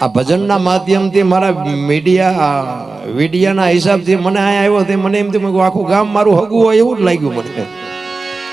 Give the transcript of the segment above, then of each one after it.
આ ભજનના માધ્યમથી મારા મીડિયા વિડિયાના હિસાબથી મને અહીંયા આવ્યો તે મને એમ થયું આખું ગામ મારું હગું હોય એવું જ લાગ્યું મને.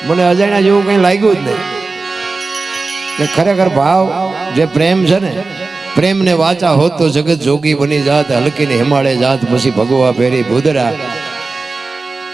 મને અજાણ્યા જેવું કંઈ લાગ્યું જ નહીં. ને ખરેખર ભાવ, જે પ્રેમ છે ને, પ્રેમને વાચા હોત તો જગત જોગી બની જાત, હલકીને હિમાળે જાત, પછી ભગવા ફેરી ભૂદરા.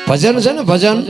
ભજન છે ને ભજન,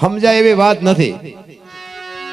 સમજાય એવી વાત નથી.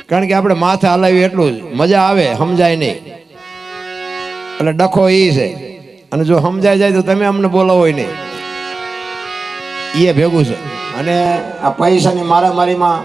કારણ કે આપણે માથે હલાવી એટલું જ. મજા આવે, સમજાય નહીં. એટલે ડખો એ છે. અને જો સમજાય જાય તો તમે અમને બોલાવો નહીં. એ ભેગું છે. અને આ પૈસાની મારામારીમાં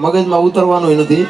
મગજમાં ઉતરવાનું નથી.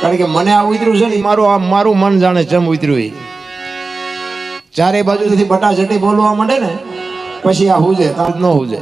કારણ કે મને આ ઉતર્યું છે ને મારું આ મારું મન જાણે ચમ ઉતર્યું એ ચારે બાજુથી બટાચટી બોલવા માંડે ને પછી આ હુજે. તાર ન હુજે.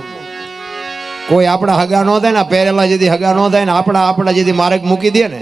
કોઈ આપણા હગા ન થાય ને પહેરેલા જેથી હગા ન થાય ને આપણા આપણા જેથી માર્ગ મૂકી દે ને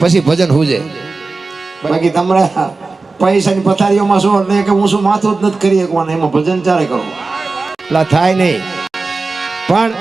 પછી ભજન હુજે. બાકી તમારે પૈસાની પથારીઓમાં શું એટલે કે હું શું માથું જ નથી કરી શકવાનું એમાં ભજન ચારે કરું? એટલા થાય નહીં. પણ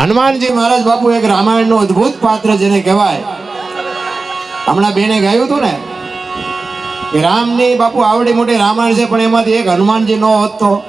હનુમાનજી મહારાજ બાપુ એક રામાયણનો અદ્ભુત પાત્ર જેને કહેવાય. હમણાં બેને ગાયું હતું ને કે રામની બાપુ આવડી મોટી રામાયણ છે પણ એમાંથી એક હનુમાનજી નો હોત તો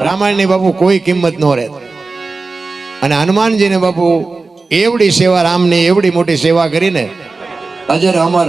રામાયણની બાપુ કોઈ કિંમત ન રહે અને હનુમાનજીને બાપુ એવડી સેવા રામની એવડી મોટી સેવા કરીને અજર અમર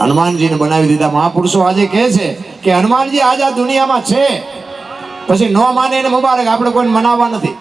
હનુમાનજીને બનાવી દીધા. મહાપુરુષો આજે કહે છે કે હનુમાનજી આજ દુનિયામાં છે. પછી ન માને એને મુબારક. આપણે કોઈને મનાવવા નથી.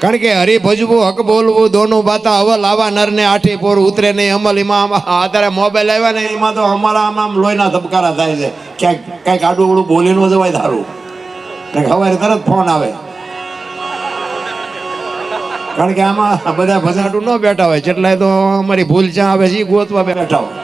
કારણ કે હરી ભજવું, હક બોલવું, દોનું બાતા અવલ આવા નરને આઠી પોર ઉતરે નહીં, અમલ એમાં અત્યારે મોબાઈલ આવ્યા ને એમાં તો અમારા આમ આમ લોહીના ધબકારા થાય છે. ક્યાંક કાંઈક આડું અવડું બોલી ન જવાય ધારું. હવે તરત ફોન આવે. કારણ કે આમાં બધા ભસાટું ન બેઠા હોય. જેટલાય તો અમારી ભૂલ જ્યાં આવે છે ગોતવા બેઠા હોય.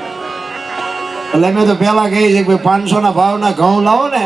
એટલે મેં તો પેલા કહીએ છીએ કે પાંચસો ના ભાવના ઘઉં લાવો ને,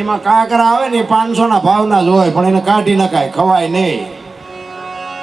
એમાં કાંકરા આવે ને પાંચસો ના ભાવના જ હોય, પણ એને કાઢી નખાય, ખવાય નહીં.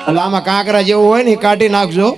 એટલે આમાં કાંકરા જેવું હોય ને એ કાઢી નાખજો.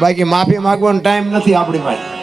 બાકી માફી માગવાનો ટાઈમ નથી આપણી પાસે.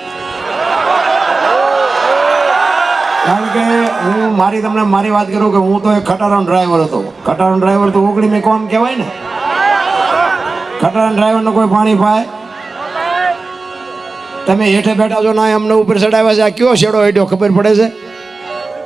કારણ કે હું મારી તમને મારી વાત કરું કે હું તો એક ખટારાનો ડ્રાઈવર હતો. ખટારાનો ડ્રાઈવર તો ઓગળી મેં કોમ કહેવાય ને? ખટારાનો ડ્રાઈવરનો કોઈ પાણી પાય? તમે હેઠે બેઠા છો ના અમને ઉપર ચડાવ્યા છે. આ કયો શેડો હેડ્યો ખબર પડે છે?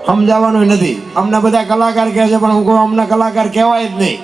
સમજાવવાનું નથી. અમને બધા કલાકાર કહે છે, પણ હું કહું અમને કલાકાર કહેવાય જ નહીં.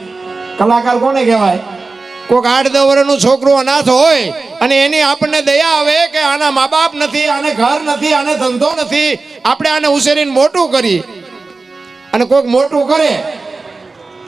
કલાકાર કોને કહેવાય? કોઈક આઠ દસ વર્ષનું છોકરો અનાથ હોય અને એની આપણને દયા આવે કે આના મા બાપ નથી, આને ઘર નથી, આને ધંધો નથી. આપણે આને ઉછેરીને મોટું કરી. અને કોઈક મોટું કરે.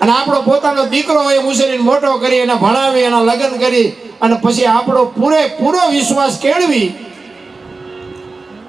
અને આપણો પોતાનો દીકરો હોય ઉછેરીને મોટો કરી, એને ભણાવી, એના લગ્ન કરી. અને પછી આપણો પૂરેપૂરો વિશ્વાસ કેળવી.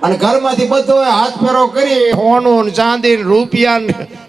અને ઘરમાંથી બધો હાથ ફેરો કરી, સોનું ચાંદી રૂપિયા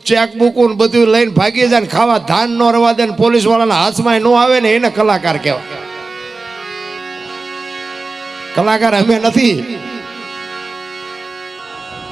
ચેકબુક બધું લઈને ભાગી જાય ખાવા ધાન નો રવા દે પોલીસ વાળાના હાથમાં ન આવે ને એને કલાકાર કહેવાય. કલાકાર અમે નથી.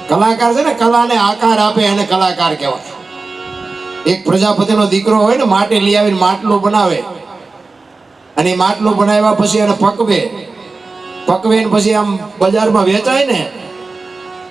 કલાકાર છે ને, કલાને આકાર આપે એને કલાકાર કહેવાય. એક પ્રજાપતિનો દીકરો હોય ને, માટી લઈ આવીને માટલું બનાવે. અને એ માટલું બનાવ્યા પછી એને પકવે. પકવે ને પછી આમ બજારમાં વેચાય ને,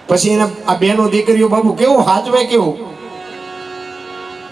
પછી એને આ બેનો દીકરીઓ, બાબુ, કેવું હાચવે, કેવું?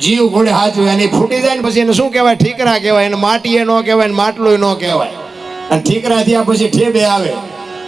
જીવ ઘોડે હાચવે, અને ફૂટી જાય ને પછી એને શું કહેવાય? ઠીકરા કહેવાય, એને માટીએ ન કહેવાય, ને માટલું ન કહેવાય. અને ઠીકરા થયા પછી ઠેબે આવે.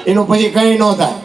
એનું પછી કઈ ન થાય.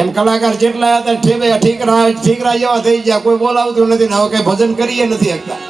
એમ કલાકાર જેટલા હતા ઠેબે, ઠીકરા ઠીકરા જેવા થઈ ગયા. કોઈ બોલાવતું નથી ને હવે કઈ ભજન કરીએ નથી શકતા.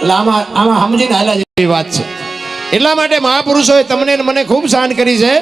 એટલે આમાં આમાં સમજીને હાલ્યા જેવી વાત છે. એટલા માટે મહાપુરુષોએ તમને મને ખૂબ શાન કરી છે.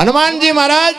હનુમાનજી મહારાજ,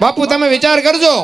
બાપુ તમે વિચાર કરજો.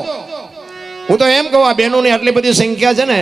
હું તો એમ કહું, આ બહેનોની આટલી બધી સંખ્યા છે ને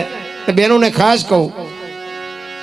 બહેનોને ખાસ કહું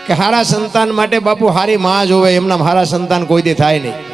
કે હારા સંતાન માટે બાપુ હારી માં જોવે એમના હારા સંતાન કોઈ દે થાય નહીં.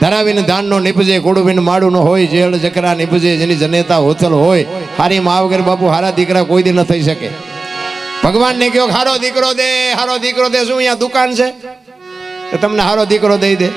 ધરાવીને ધાનનો નિપજે કોડુબીને માડું હોય જેળ જકરા નિપજે, જેની જનેતા હોથલ હોય હારી મા બાપુ, હારા દીકરા કોઈ દી ન થઈ શકે. ભગવાનને કહ્યો કે હારો દીકરો દે, હારો દીકરો દે, શું અહીંયા દુકાન છે? તો તમને હારો દીકરો દઈ દે.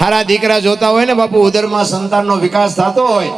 હારા દીકરા જોતા હોય ને બાપુ, ઉદરમાં સંતાનનો વિકાસ થતો હોય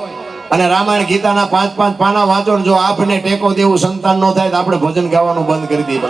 અને રામાયણ ગીતાના પાંચ પાંચ પાના વાંચો જો આપને ટેકો દેવું, સંતાન નો થાય તો આપણે ભજન ગાવાનું બંધ કરી દઈએ.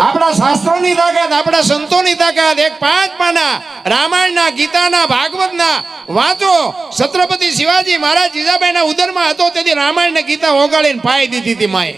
આપણા શાસ્ત્રોની તાકાત, આપણા સંતોની તાકાત, એક પાંચ પાના રામાયણના, ગીતાના, ભાગવતના વાંચો. છત્રપતિ શિવાજી મહારાજ જીજાબાઈના ઉદરમાં હતો, તેથી રામાયણ ગીતા ઓગાળીને પાઈ દીધી હતી માએ.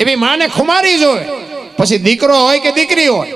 એવી માને ખુમારી જોય પછી દીકરો હોય કે દીકરી હોય?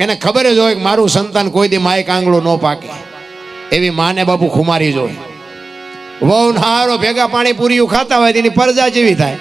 એને ખબર જ હોય કે મારું સંતાન કોઈ દી માય કાંગળો ન પાકે. એવી માને બાપુ ખુમારી જોઈ વહુ હારો ભેગા પાણી પૂરીયું ખાતા હોય તેની પરજા જેવી થાય.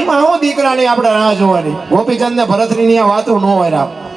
એમાં હું દીકરાની આપણે રાહ જોવાની. ગોપીચંદ ને ભરતની વાતો ન હોય રામ.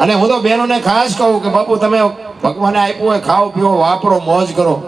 અને હું તો બહેનોને ખાસ કહું કે બાપુ, તમે ભગવાને આપ્યું હોય, ખાઓ, પીઓ, વાપરો, મોજ કરો.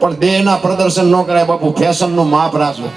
પણ દેહના પ્રદર્શન ન કરાય બાપુ, ફેશનનું માપ રાખો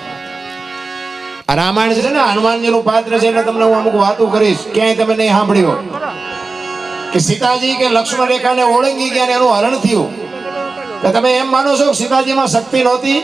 રામાયણ છે ને, હનુમાનજીનું પાત્ર છે એટલે તમને હું અમુક વાતો કરીશ. ક્યાંય તમે નહીં સાંભળ્યો કે સીતાજી કે લક્ષ્મણ રેખાને ઓળંગી ગયા ને એનું હરણ થયું. કે તમે એમ માનો છો કે સીતાજીમાં શક્તિ નહોતી?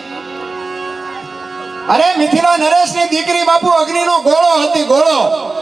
અરે, મિથિલા નરેશની દીકરી બાપુ અગ્નિનો ગોળો હતી, ગોળો.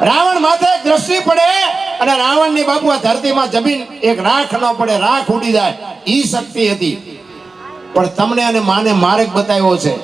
રાવણ માથે એક દ્રષ્ટિ પડે અને રાવણની બાપુ આ ધરતીમાં જમીન એક રાખ ન પડે, રાખ ઉડી જાય. ઈ શક્તિ હતી. પણ તમને અને માને માર્ગ બતાવ્યો છે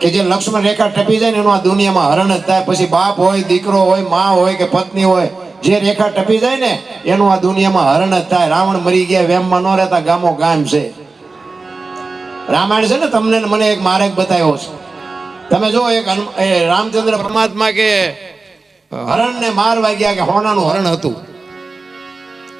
કે જે લક્ષ્મણ રેખા ટપી જાય ને એનું આ દુનિયામાં હરણ જ થાય. પછી બાપ હોય, દીકરો હોય, મા હોય કે પત્ની હોય, જે રેખા ટપી જાય ને એનું આ દુનિયામાં હરણ જ થાય. રાવણ મરી ગયા, વેમમાં ન રહેતા, ગામો ગામ છે. રામાયણ છે ને, તમને મને એક માર્ગ બતાવ્યો છે. તમે જો એક રામચંદ્ર પરમાત્મા કે હરણને માર વાગ્યા કે હોનાનું હરણ હતું.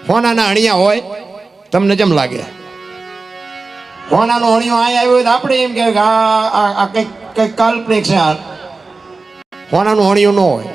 હોનાના અણિયા હોય, તમને જેમ લાગે. હોનાનો અણિયો અહીં આવ્યો હોય તો આપણે એમ કે આ કંઈક કંઈક કાલ્પનિક છે આ. હોનાનું અણિયું ન હોય.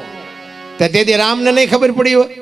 તો તેથી રામને નહીં ખબર પડી હોય.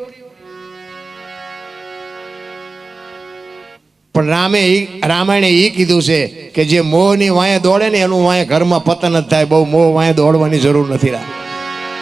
પણ રામે રામાયણે એ કીધું છે કે જે મોહની વાંયે દોડે ને એનું વાંયે ઘરમાં પતન જ થાય. બહુ મોહ વાંયે દોડવાની જરૂર નથી રામ.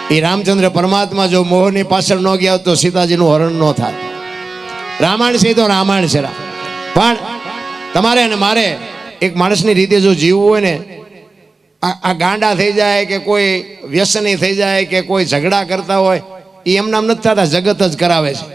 એ રામચંદ્ર પરમાત્મા જો મોહની પાછળ ન ગયા તો સીતાજીનું હરણ ન થાય. રામાયણ છે તો રામાયણ છે પણ તમારે અને મારે એક માણસની રીતે જો જીવવું હોય ને, આ ગાંડા થઈ જાય કે કોઈ વ્યસની થઈ જાય કે કોઈ ઝઘડા કરતા હોય એ એમનામ નથી થતા, જગત જ કરાવે છે.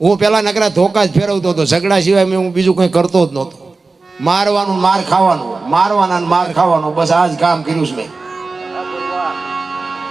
હું પેલા નકરા ધોકા જ ફેરવતો હતો. ઝઘડા સિવાય હું બીજું કંઈ કરતો જ નહોતો. મારવાનું માર ખાવાનું, મારવાના માર ખાવાનું, બસ આ જ કામ કર્યું છે મેં.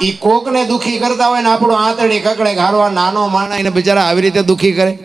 ઈ કોકને દુખી કરતા હોય ને આપણો આંતરડી કકડે ઘારવા નાનો માણા એને બિચારા આવી રીતે દુખી કરે.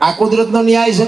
આ કુદરતનો ન્યાય છે.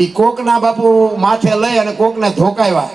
એ કોકના બાપુ માથે લઈ અને કોકને ધોકાવ્યા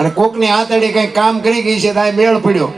અને કોકની આંતરડી કંઈ કામ કરી ગઈ છે ત્યાં મેળ પડ્યો.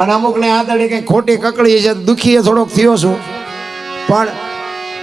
અને અમુકને આંતરડી કંઈ ખોટી કકડી છે દુખી થોડોક થયો છું. પણ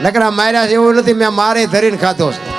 નકરા માર્યા છે એવું નથી, મેં મારે ધરીને ખાતો છે.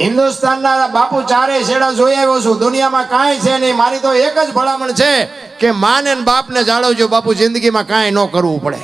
હિન્દુસ્તાનના બાપુ ચારે છેડા જોઈ આવ્યો છું. દુનિયામાં કાંઈ છે નહીં. મારી તો એક જ ભલામણ છે કે માને ને બાપને જાળવજો. બાપુ જિંદગીમાં કાંઈ ન કરવું પડે.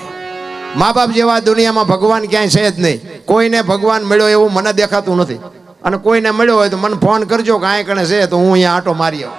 મા બાપ જેવા દુનિયામાં ભગવાન ક્યાંય છે જ નહીં. કોઈને ભગવાન મળ્યો એવું મને દેખાતું નથી. અને કોઈને મળ્યો હોય તો મને ફોન કરજો કે આય કણે છે તો હું અહીંયા આટો મારી આવું.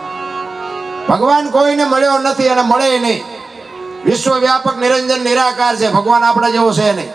ભગવાન કોઈને મળ્યો નથી અને મળે નહીં. વિશ્વવ્યાપક નિરંજન નિરાકાર છે. ભગવાન આપણા જેવો છે નહીં.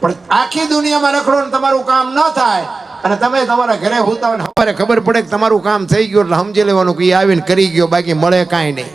પણ આખી દુનિયામાં રખડો ને તમારું કામ ન થાય. અને તમે તમારા ઘરે હોતા હોય અમારે ખબર પડે કે તમારું કામ થઈ ગયું એટલે સમજી લેવાનું કે આવીને કરી ગયો, બાકી મળે કાંઈ નહીં.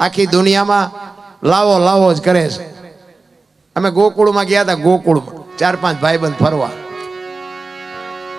આખી દુનિયામાં લાવો લાવો જ કરે છે. અમે ગોકુળમાં ગયા હતા ગોકુળમાં. ચાર, પાંચ ભાઈબંધ ફરવા.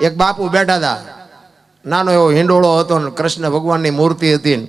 એક બાપુ બેઠા હતા નાનો એવો હિંડોળો હતો ને કૃષ્ણ ભગવાનની મૂર્તિ હતી ને.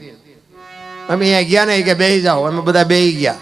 અમે અહીંયા ગયા ને કે બેસી જાઓ. અમે બધા બેસી ગયા.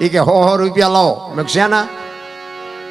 એ કે હો હો રૂપિયા લાવો. મેં શ્યાના?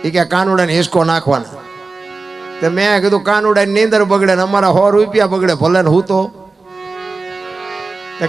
એ કે, કાનુડાને હિસકો નાખવાના. તો મેં કીધું, કાનુડાની નીંદર બગડે ને અમારા સો રૂપિયા બગડે ભલે ને હું તો.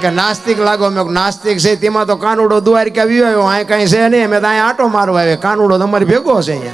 કે, નાસ્તિક લાગો. મેં નાસ્તિક છે, તેમાં તો કાનુડો દ્વારિકા આવ્યો અહીં કાંઈ છે નહીં. મેં તો અહીંયા આટો મારવા આવે, કાનુડો તમારી ભેગો છે અહીંયા.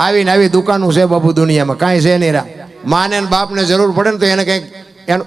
આવીને આવી દુકાનો છે બાપુ દુનિયામાં, કાંઈ છે નહીં રા. માને બાપને જરૂર પડે ને તો એને કંઈક,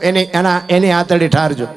એની, એના, એની આંતળી ઠારજો.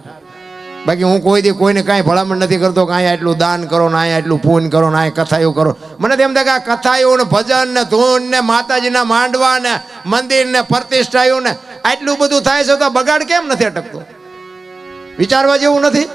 બાકી હું કોઈ દી કોઈને કાંઈ ભલામણ નથી કરતો કે અહીંયા એટલું દાન કરો ને અહીંયા આટલું પૂન કરો ને અહીંયા કથાયું કરો. મને તેમ થાય કે આ કથાયું ને ભજન ને ધૂન ને માતાજીના માંડવા ને મંદિર ને પ્રતિષ્ઠાયું ને આટલું બધું થાય છે તો બગાડ કેમ નથી અટકતો? વિચારવા જેવું નથી?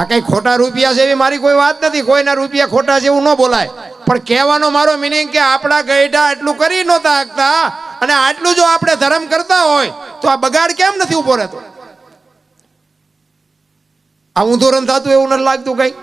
આ કઈ ખોટા રૂપિયા છે એવી મારી કોઈ વાત નથી, કોઈના રૂપિયા ખોટા છે એવું ન બોલાય. પણ કહેવાનો મારો મિનિંગ કે આપણા ગઈઢા આટલું કરી નહોતા શકતા અને આટલું જો આપણે ધર્મ કરતા હોય તો આ બગાડ કેમ નથી ઊભો રહેતો? આ હું ધોરણ થતું એવું નથી લાગતું કઈ.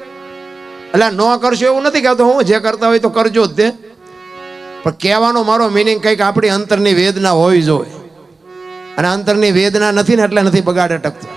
એટલે ન કરશો એવું નથી કહેતો. હું જે કરતા હોય તો કરજો જ તે. પણ કહેવાનો મારો મિનિંગ કંઈક આપણી અંતરની વેદના હોવી જોઈએ. અને અંતરની વેદના નથી ને એટલે નથી બગાડે ટકતો.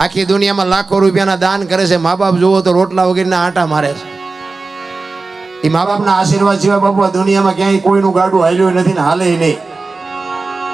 આખી દુનિયામાં લાખો રૂપિયાના દાન કરે છે. મા બાપ જુઓ તો રોટલા વગેરેના આટા મારે છે. એ મા બાપના આશીર્વાદ સિવાય બાપુ દુનિયામાં ક્યાંય કોઈનું ગાડું હાલ્યું નથી ને હાલે નહીં.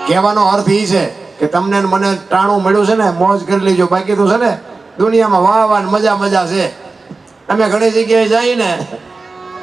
કહેવાનો અર્થ એ છે કે તમને મને ટાણું મળ્યું છે ને, મોજ કરી લેજો. બાકી તો છે ને દુનિયામાં વાહ વાહ મજા મજા છે. અમે ઘણી જગ્યાએ જઈએ ને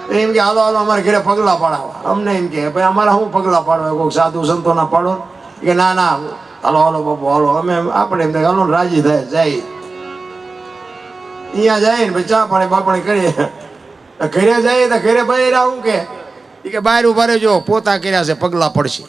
એમ કે હાલો હાલો અમારે ઘરે પગલા પાડાવા. અમને એમ કે ભાઈ અમારે શું પગલા પાડવા? કોઈક સાધુ સંતોના પાડો કે ના ના હાલો હાલો બાપુ હાલો. અમે આપણે એમ થાય, હાલો રાજી થાય જાય. અહીંયા જાય ને ભાઈ ચા પાણી બાપણી કરીએ. ઘરે જાય તો ઘરે બહાર શું કે એ કે બહાર ઊભા રહેજો પોતા કર્યા છે પગલા પડશે.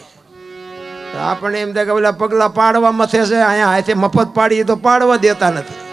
આપણે એમ થાય કે પેલા પગલા પાડવા મથે છે અહીંયા હાથે મફત પાડીએ તો પાડવા દેતા નથી.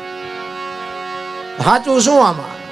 સાચું શું આમાં?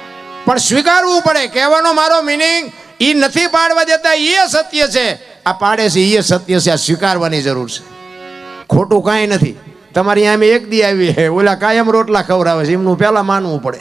પણ સ્વીકારવું પડે. કહેવાનો મારો મિનિંગ એ નથી પાડવા દેતા એ સત્ય છે. આ પાડે છે એ સત્ય છે, આ સ્વીકારવાની જરૂર છે. ખોટું કાંઈ નથી. તમારી આમે એક દી આવી છે ઓલા કાયમ રોટલા ખવડાવે છે, એમનું પહેલાં માનવું પડે.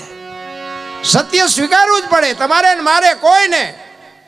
સત્ય સ્વીકારવું જ પડે. તમારે ને મારે કોઈને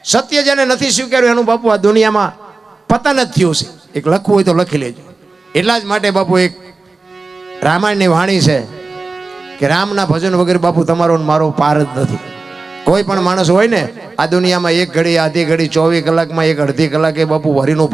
સત્ય જેને નથી સ્વીકાર્યું, એનું બાપુ આ દુનિયામાં પતન જ થયું છે. એક લખવું હોય તો લખી લેજો. એટલા જ માટે બાપુ એક રામાયણની વાણી છે કે રામના ભજન વગર બાપુ તમારો મારો પાર જ નથી. કોઈ પણ માણસ હોય ને, આ દુનિયામાં એક ઘડી, આધી ઘડી, ચોવીસ કલાકમાં એક અડધી કલાકે બાપુ હરિનું